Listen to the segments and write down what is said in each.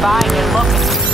buying and looking.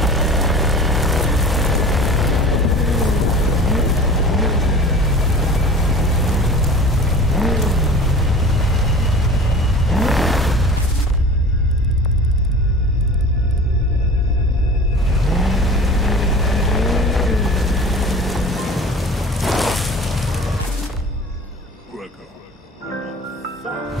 That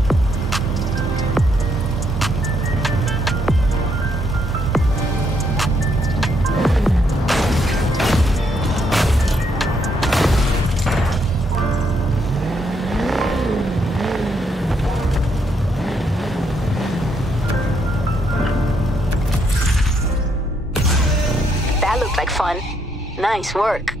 Nice work.